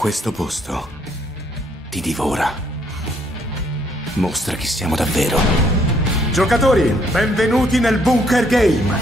Questo posto ti divora. Mostra chi siamo davvero. Giocatori, benvenuti nel Bunker Game.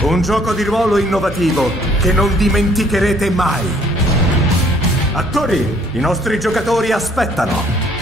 Un gioco di ruolo innovativo che non dimenticherete mai. Attori, i nostri giocatori aspettano.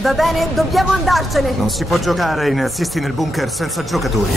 Va bene, dobbiamo andarcene. Non si può giocare in Assisti nel bunker senza giocatori.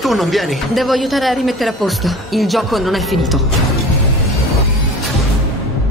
Tu non vieni? Devo aiutare a rimettere a posto. Il gioco non è finito.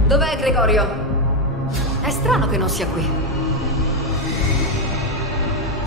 Dov'è Gregorio? È strano che non sia qui.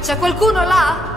C'è qualcuno là?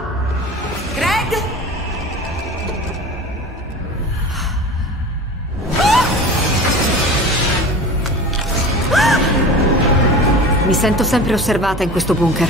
Mi sento sempre osservata in questo bunker.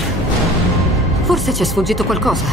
Forse ci è sfuggito qualcosa.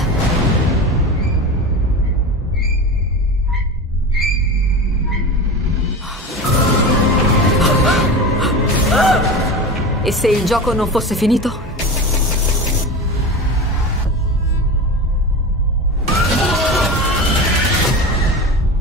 E se il gioco non fosse finito?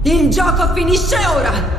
Il gioco finisce ora!